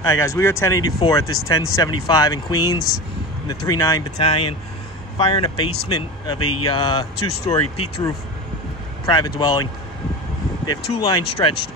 All right, guys, we are 1084 at this 1075 in Queens in the 39 Battalion. Fire in a basement of a uh, two-story peaked roof private dwelling. They have two lines stretched,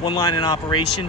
one line in operation.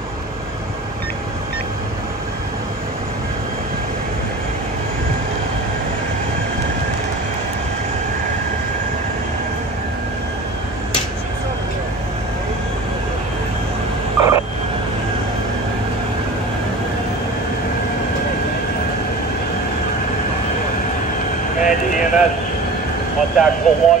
EMS on tactical one.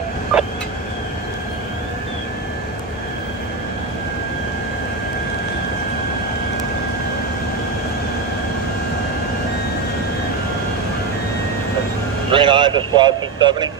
Three nine to squad two seventy.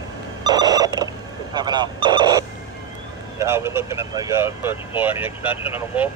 Seven out. Yeah, how we looking at the uh, first floor? Any extension on the wall?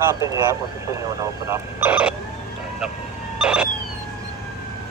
Nothing yet. We're continuing to open up.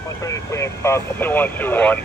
One thirty Queen, Box two one two one.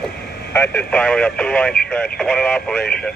At this time, we have two lines stretched, one in operation.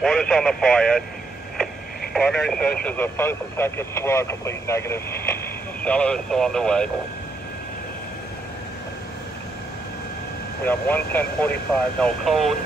Orders on the fire. Primary searches of first and second floor complete negative. Cellar is still underway. We have one ten forty-five, no code.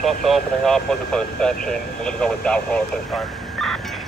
Trucks opening up, looking for extension. We're gonna go with doubtful at this time.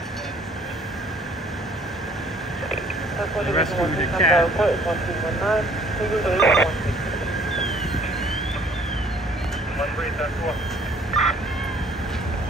Rescue the cat.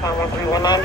One three. One nine.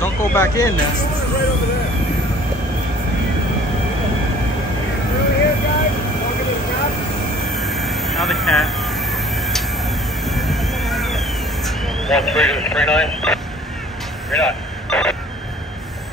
Don't go back in. Now the cat. One three to three nine. Three nine.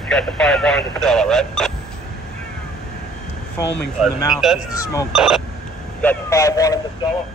You got the fire bar in the cellar, right? Foaming from the uh, mouth is the smoke. You got the fire bar in the cellar?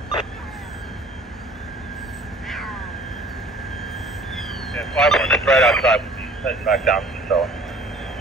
Yeah, five one is right outside. Heading back down to the cellar.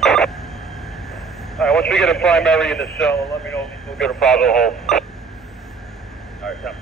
All right, once we get a primary in the cellar, let me know if we'll get a problem hold. All right, come.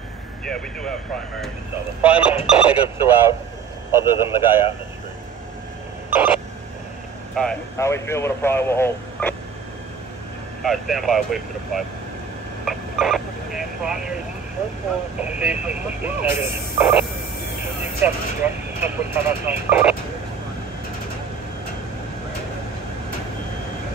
Yeah, we do have primary in the cellar. Primary negative throughout, other than the guy out in the street. All right, how we feel with a problem will hold. All right, stand by, wait for the outside.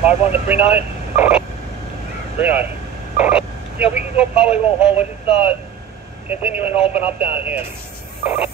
Five one to three nine? Three nine. Yeah, we can go probably roll hole, we're just, uh, continuing to open up down here. Alright,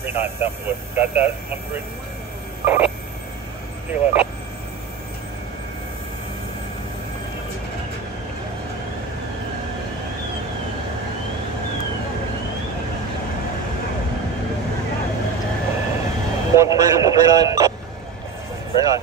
three nine, ten foot. Got that, one three? See you later. One three to three nine? Three nine.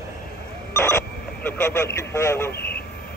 Rescue 4 was,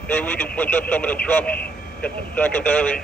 maybe we can switch up some of the trucks, get some secondaries.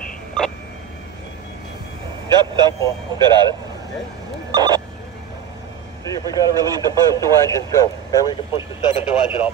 Yep, 10 4. We'll get at it. See if we gotta relieve the first two engines too. Maybe we can push the second two engine up.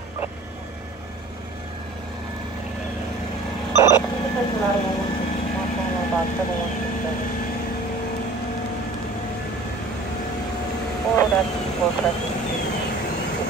Four, that's four Crescent.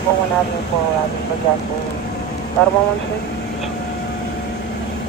Four one for. Got a one one six?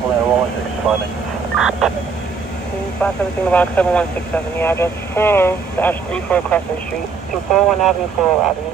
Well, then, one six Block seven one six seven. The address four Crescent Street. Two four one Avenue, four Avenue.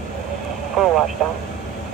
Four Washdown.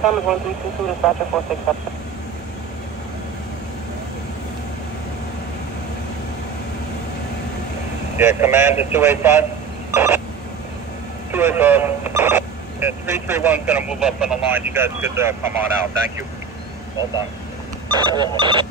Time is. Yeah, command is 285? 285. Yeah, 331's gonna move up on the line. You guys could uh, come on out. Thank you. Well done.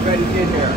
get ready to get here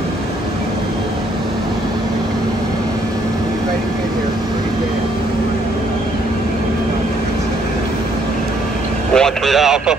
One three Alpha.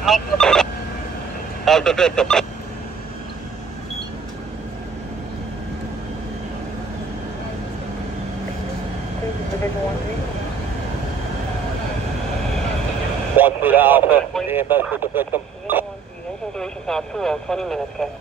Alpha. How's the victim? 1 3. 1 through Alpha, EMS with the victim. Engine duration's now 2 20 minutes, okay?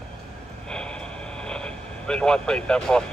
Vision 1 3, 4.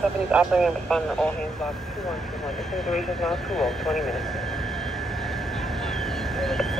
Company's operating respond all hands log 2121. Engine duration's now 2 20 minutes.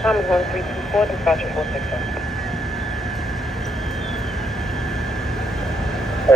Time is 1324, dispatcher 460.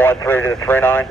1 to 3 9.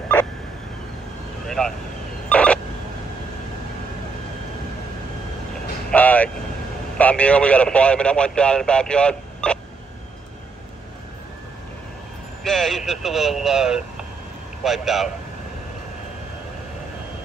3 9. I'm here. We got a fireman that went down in the backyard. Yeah, he's just a little uh, wiped out.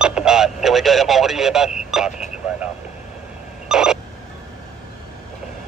Alright, can we get him over to EMS? Oxygen right now.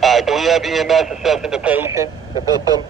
Alright, do we have EMS assessing the patient, the victim,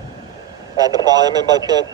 and the fireman by chance?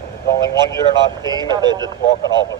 There's only one unit on scene and they're just walking over.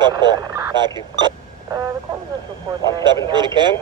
Alright, 10 4. Thank you. Uh, the call is report. One seven three to Ken.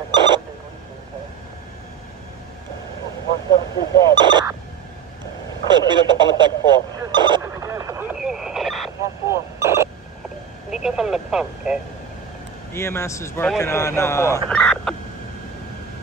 One seven three Ken. Chris, meet us up on the second floor. Leaking from the pump, okay? EMS is working on uh,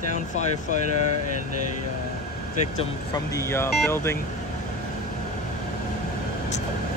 down firefighter and a uh, victim from the uh, building.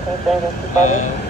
Uh,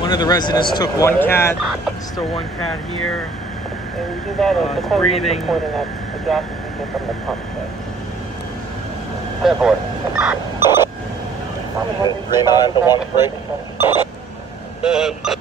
one of the residents took one cat. Still one cat here. And we do that Uh, the it's breathing. the gas from the? 10 4. Three nine to one three. Uh,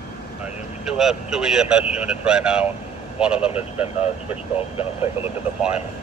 we do have two EMS units right now. One of them has been uh, switched off. We're going to take a look at the fireman.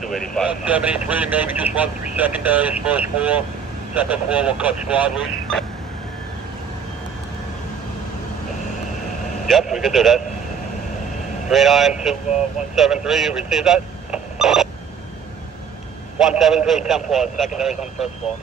285. 173, maybe just one through secondaries, first floor. Second floor, we'll cut squad loose. Yep, we could do that. 39 to uh, 173, you receive that? 173, 10 floor, secondaries on first floor.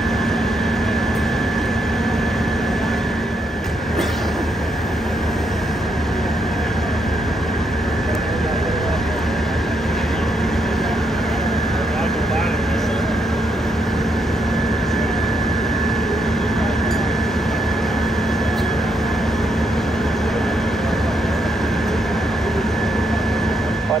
One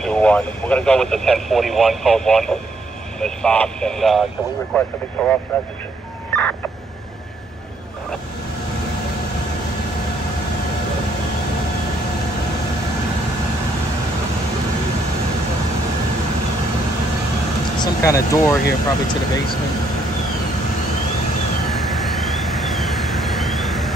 two one. We're gonna go with the ten forty one code one. This box and uh, can we request a Mr. Ross message? Some kind of door here, probably to the basement.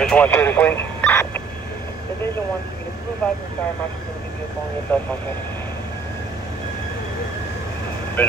Mr. One three Queens. Division one three. The supervisor and fire marshal will give you a phone on your cell phone, okay?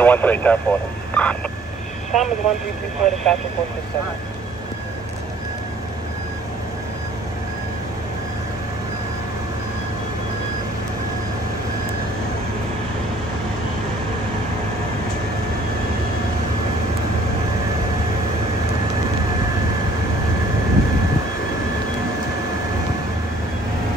One ten four. Time is one three three four. Dispatcher four six seven.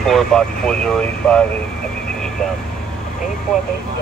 North 1084, box 4085 is MBT is down. 84, thank you.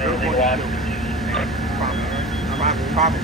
Anything wrong? Probably.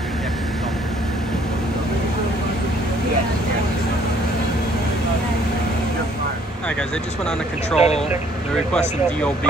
Alright guys, they just went under control. They're requesting DOB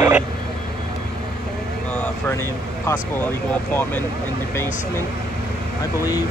uh, for any possible illegal apartment in the basement, I believe.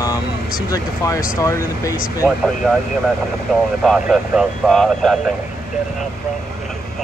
Um, seems like the fire started in the basement. One three, uh, EMS is still in the process of uh, assessing.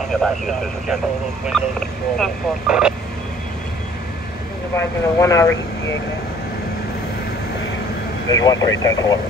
Get back to you as soon as we can. 10 4. Supervising a one hour ETA. There's one three, ten four.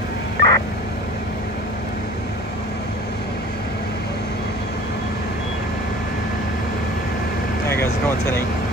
Alright guys, going today.